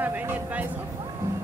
have any advice of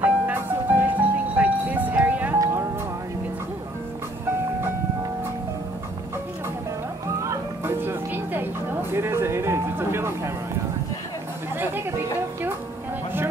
like not so touristy things like this area, I don't know. I, it's cool. Taking a camera. it's vintage, no? It is, it is. It's a film camera. Yeah. Can I take a picture of you?